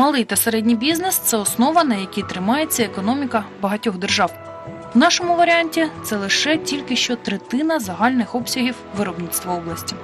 Малий та середній бізнес це основа, на якій тримається економіка багатьох держав. В нашому варіанті це лише тільки що третина загальних обсягів виробництва області.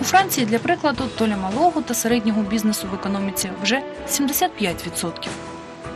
У Франції, для прикладу, доля малого та середнього бізнесу в економіці вже 75%.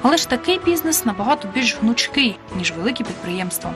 Але ж такий бізнес набагато більш гнучкий, ніж великі підприємства.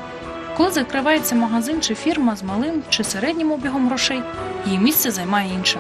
Коли закривається магазин чи фірма з малим чи середнім обігом грошей, її місце займає інше.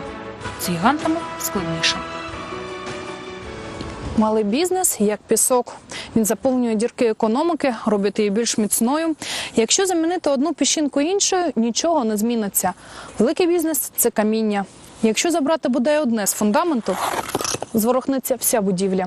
З гігантами складніше. Малий бізнес як пісок. Він заповнює дірки економіки, робить її більш міцною. Якщо замінити одну піщинку іншою, нічого не зміниться. Великий бізнес це каміння. Якщо забрати бодай одне з фундаменту, зворохнеться вся будівля.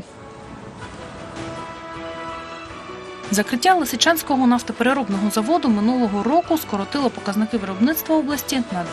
Закриття Лисичанського нафтопереробного заводу минулого року скоротило показники виробництва області на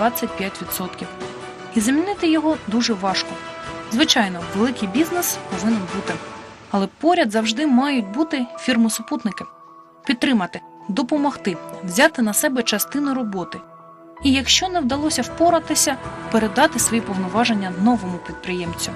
20-25%. І замінити його дуже важко. Звичайно, великий бізнес повинен бути. Але поряд завжди мають бути фірми-супутники. Підтримати, допомогти, взяти на себе частину роботи. І якщо не вдалося впоратися, передати свої повноваження новому підприємцю.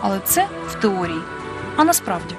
Але це в теорії. А насправді.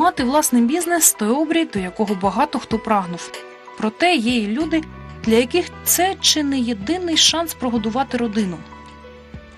Мати власний бізнес той обрій, до якого багато хто прагнув. Проте є і люди, для яких це чи не єдиний шанс прогодувати родину.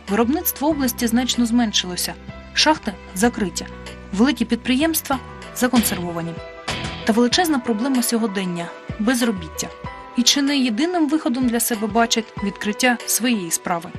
Виробництво області значно зменшилося, шахти закриті, великі підприємства законсервовані. Та величезна проблема сьогодення безробіття. І чи не єдиним виходом для себе бачать відкриття своєї справи.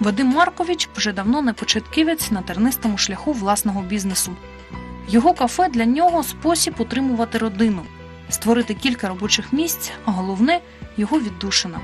Вадим Маркович вже давно не початківець на тернистому шляху власного бізнесу. Його кафе для нього спосіб утримувати родину, створити кілька робочих місць, а головне його віддушина.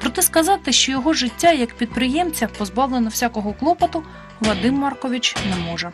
Проте сказати, що його життя як підприємця позбавлено всякого клопоту, Вадим Маркович не може.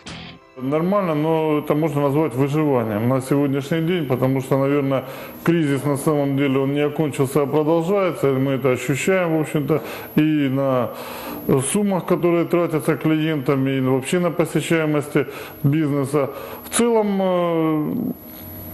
Нормально, но это можно назвать выживанием на сегодняшний день, потому что, наверное, кризис на самом деле он не окончился, а продолжается. Мы это ощущаем, в общем-то, и на суммах, которые тратятся клиентами, и вообще на посещаемости бизнеса. В целом, э,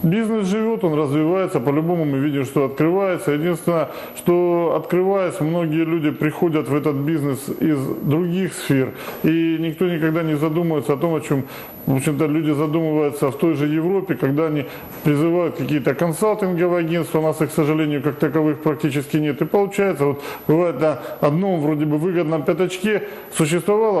Бизнес живет, он развивается, по-любому мы видим, что открывается. Единственное, что открываясь, многие люди приходят в этот бизнес из других сфер, и никто никогда не задумывается о том, о чем, в общем-то, люди задумываются в той же Европе, когда они призывают какие-то консалтинговые агентства, у нас их, к сожалению, как таковых практически нет. И получается, вот бывает на одном вроде бы выгодном пятачке существовало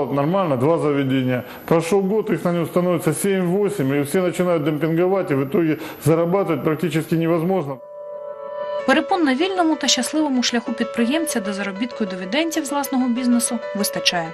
вот нормально два заведения. Прошел год, их на нем становится 7-8, и все начинают демпинговать, и в итоге зарабатывать практически невозможно. Перепон на вільному та щасливому шляху підприємця до заробітку і дивідендів з власного бізнесу вистачає.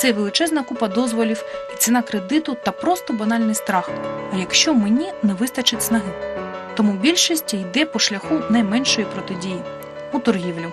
Це величезна купа дозволів, і ціна кредиту та просто банальний страх. А якщо мені не вистачить снаги? Тому більшість йде по шляху найменшої протидії у торгівлю.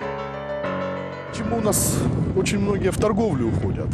Чому у нас дуже багато в торговлю уходят?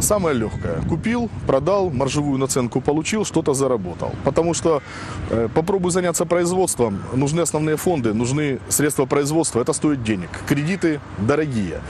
Самое легкое. Купил, продал, маржевую наценку получил, что-то заработал. Потому что э, попробуй заняться производством, нужны основные фонды, нужны средства производства, это стоит денег. Кредиты дорогие.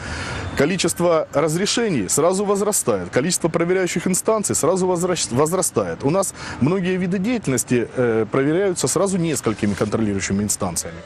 Количество разрешений сразу возрастает, количество проверяющих инстанций сразу возрас- возрастает. У нас многие виды деятельности э, проверяются сразу несколькими контролирующими инстанциями.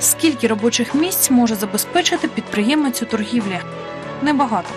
Скільки робочих місць може забезпечити підприємець у торгівлі? Небагато.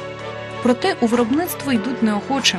Проте у виробництво йдуть неохоче.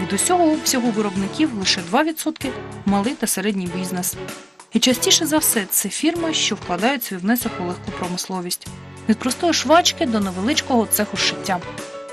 Від усього обсягу виробників лише 2% – малий та середній бізнес. І частіше за все це фірми, що вкладають свій внесок у легку промисловість. Від простої швачки до невеличкого цеху шиття.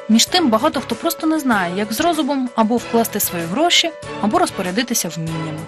Між тим багато хто просто не знає, як з розумом або вкласти свої гроші, або розпорядитися вміннями.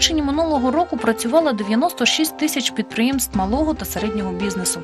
Луганщині минулого року працювало 96 тисяч підприємств малого та середнього бізнесу.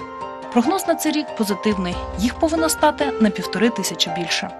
Прогноз на цей рік позитивний. Їх повинно стати на півтори тисячі більше.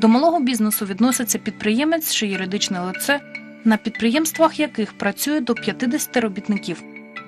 До малого бізнесу відноситься підприємець чи юридичне лице, на підприємствах яких працює до 50 робітників.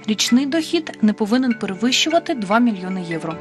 Річний дохід не повинен перевищувати 2 мільйони євро.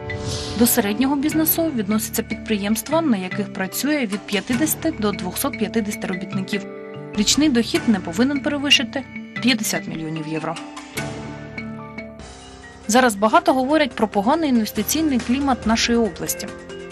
До середнього бізнесу відносяться підприємства, на яких працює від 50 до 250 робітників. Річний дохід не повинен перевищити 50 мільйонів євро. Зараз багато говорять про поганий інвестиційний клімат нашої області.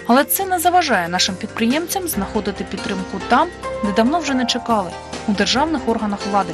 Але це не заважає нашим підприємцям знаходити підтримку там, де давно вже не чекали у державних органах влади.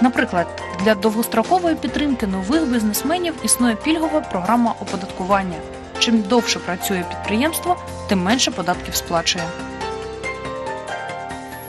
Наприклад, для довгострокової підтримки нових бізнесменів існує пільгова програма оподаткування. Чим довше працює підприємство, тим менше податків сплачує.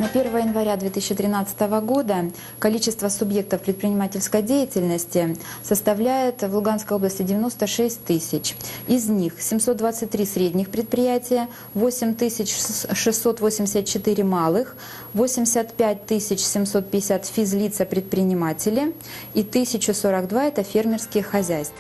На 1 января 2013 года количество субъектов предпринимательской деятельности составляет в Луганской области 96 тысяч. Из них 723 средних предприятия, 8684 малых, 85 750 физлица-предприниматели и 1042 это фермерские хозяйства.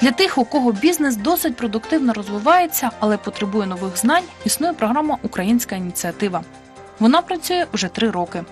Для тих, у кого бізнес досить продуктивно розвивається, але потребує нових знань, існує програма Українська ініціатива. Вона працює вже три роки.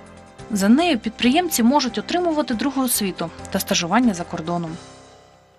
За нею підприємці можуть отримувати другу освіту та стажування за кордоном.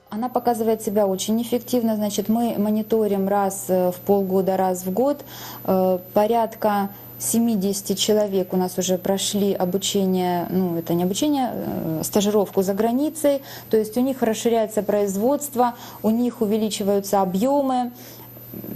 Она показывает себя очень эффективно. Значит, мы мониторим раз э, в полгода, раз в год. Э, Порядка 70 человек у нас уже прошли обучение, ну это не обучение, э, стажировку за границей. То есть у них расширяется производство, у них увеличиваются объемы.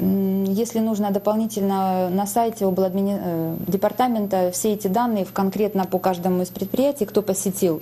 М, Если нужно дополнительно на сайте обладмини- э, департамента все эти данные в- конкретно по каждому из предприятий, кто посетил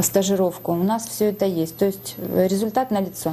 стажировку, у нас все это есть. То есть э, результат налицо.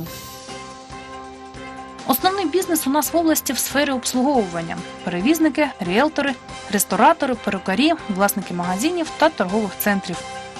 Основний бізнес у нас в області в сфері обслуговування: перевізники, ріелтори, ресторатори, перукарі, власники магазинів та торгових центрів.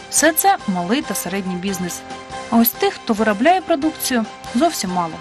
Все це малий та середній бізнес. А ось тих, хто виробляє продукцію, зовсім мало.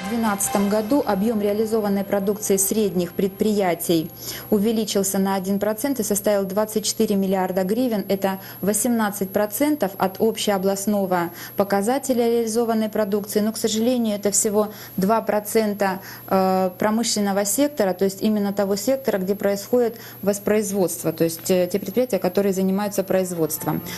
В 2012 году объем реализованной продукции средних предприятий увеличился на 1% и составил 24 миллиарда гривен. Это 18% от общеобластного показателя реализованной продукции. Но, к сожалению, это всего 2% э, промышленного сектора, то есть именно того сектора, где происходит воспроизводство, то есть э, те предприятия, которые занимаются производством.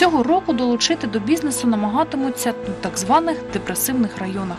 Цього року долучити до бізнесу намагатимуться у так званих депресивних районах.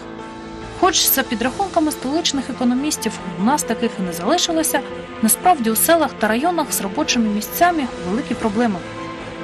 Хоч за підрахунками столичних економістів у нас таких і не залишилося, насправді у селах та районах з робочими місцями великі проблеми.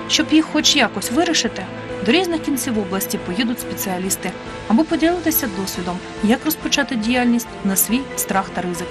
Щоб їх хоч якось вирішити, до різних кінців області поїдуть спеціалісти, аби поділитися досвідом, як розпочати діяльність на свій страх та ризик.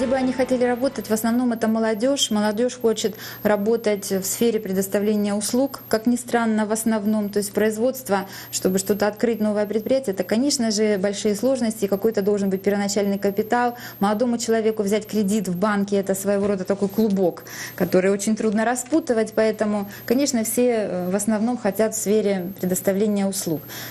Где бы они хотели работать, в основном это молодежь. Молодежь хочет работать в сфере предоставления услуг, как ни странно, в основном. То есть производство, чтобы что-то открыть, новое предприятие, это, конечно же, большие сложности, какой-то должен быть первоначальный капитал. Молодому человеку взять кредит в банке – это своего рода такой клубок, который очень трудно распутывать, поэтому, конечно, все э, в основном хотят в сфере предоставления услуг.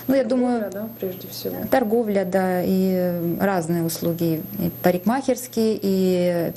Ну, я думаю, да, прежде всего. Торговля, да, и э, разные услуги, и парикмахерские, и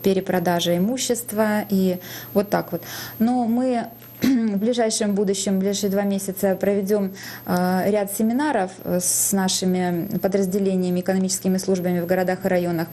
перепродажа имущества, и вот так вот. Но мы в ближайшем будущем, в ближайшие два месяца проведем э, ряд семинаров э, с нашими подразделениями, экономическими службами в городах и районах,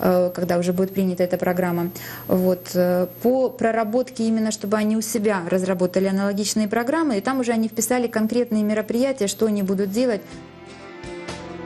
э, когда уже будет принята эта программа, вот, э, по проработке именно, чтобы они у себя разработали аналогичные программы, и там уже они вписали конкретные мероприятия, что они будут делать,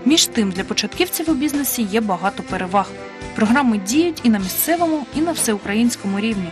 Між тим, для початківців у бізнесі є багато переваг. Програми діють і на місцевому, і на всеукраїнському рівні.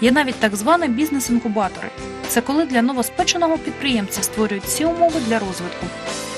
Є навіть так звані бізнес-інкубатори. Це коли для новоспеченого підприємця створюють всі умови для розвитку,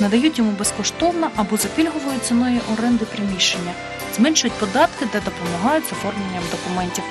надають йому безкоштовно або за пільговою ціною оренди приміщення, зменшують податки та допомагають з оформленням документів.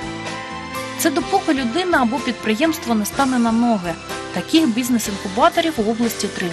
Це допоки людина або підприємство не стане на ноги. Таких бізнес-інкубаторів у області три: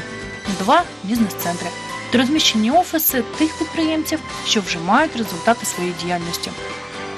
два бізнес-центри де розміщені офіси тих підприємців, що вже мають результати своєї діяльності.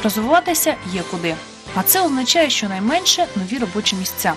Розвиватися є куди. А це означає щонайменше нові робочі місця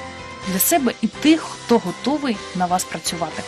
для себе і тих, хто готовий на вас працювати.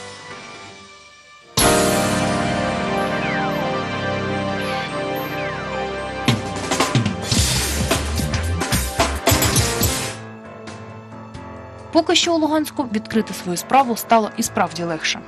Поки що у Луганську відкрити свою справу стало і справді легше.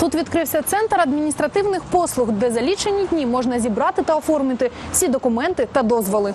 Тут відкрився центр адміністративних послуг, де за лічені дні можна зібрати та оформити всі документи та дозволи.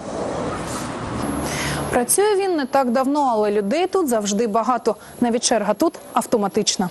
Працює він не так давно, але людей тут завжди багато. Навіть черга тут автоматична.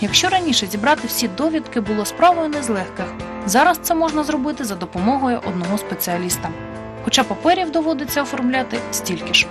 Якщо раніше зібрати всі довідки було справою не з легких, зараз це можна зробити за допомогою одного спеціаліста. Хоча паперів доводиться оформляти стільки ж.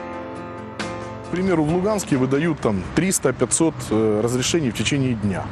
К примеру, в Луганске выдают там 300-500 э, разрешений в течение дня.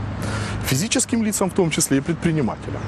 Физическим лицам, в том числе и предпринимателям.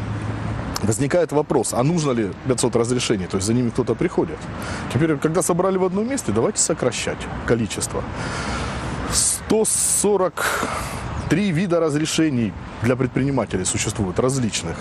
Возникает вопрос, а нужно ли 500 разрешений, то есть за ними кто-то приходит. Теперь, когда собрали в одном месте, давайте сокращать количество. 143 вида разрешений для предпринимателей существует, различных.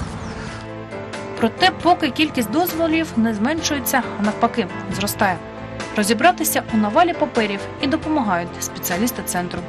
Проте, поки кількість дозволів не зменшується, а навпаки, зростає. Розібратися у навалі паперів і допомагають спеціалісти центру.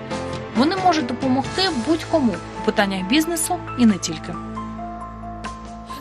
Вони можуть допомогти будь-кому у питаннях бізнесу і не тільки.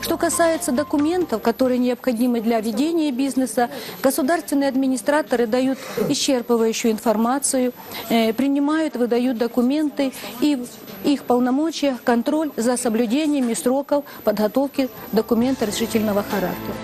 Что касается документов, которые необходимы для ведения бизнеса, государственные администраторы дают исчерпывающую информацию, э, принимают, выдают документы и в их полномочиях контроль за соблюдением сроков подготовки документа разрешительного характера.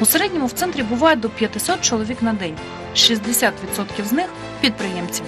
У середньому в центрі буває до 500 чоловік на день. 60% з них підприємці.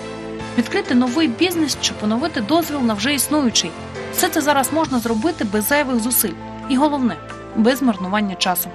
Відкрити новий бізнес чи поновити дозвіл на вже існуючий. Все це зараз можна зробити без зайвих зусиль. І головне без марнування часу.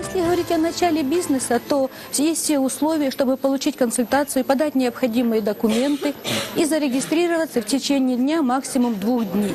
Если говорить о начале бизнеса, то есть все условия, чтобы получить консультацию, подать необходимые документы и зарегистрироваться в течение дня максимум двух дней.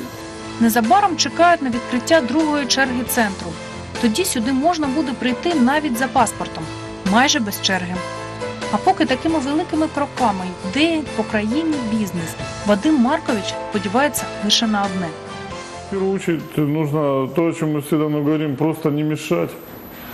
Незабаром чекають на відкриття другої черги центру. Тоді сюди можна буде прийти навіть за паспортом, майже без черги. А поки такими великими кроками йде по країні бізнес, Вадим Маркович сподівається лише на одне. В первую очередь нужно то, о чем мы всегда давно говорим, просто не мешать.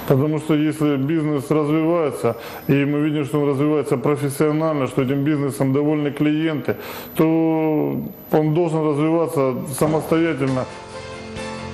Потому что если бизнес развивается, и мы видим, что он развивается профессионально, что этим бизнесом довольны клиенты, то он должен развиваться самостоятельно.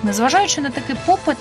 Незважаючи на такий попит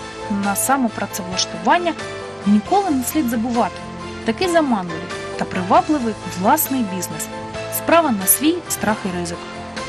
на самопрацевлаштування, ніколи не слід забувати такий заманливий та привабливий власний бізнес. Справа на свій страх і ризик.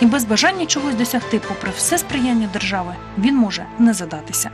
І без бажання чогось досягти, попри все сприяння держави, він може не задатися.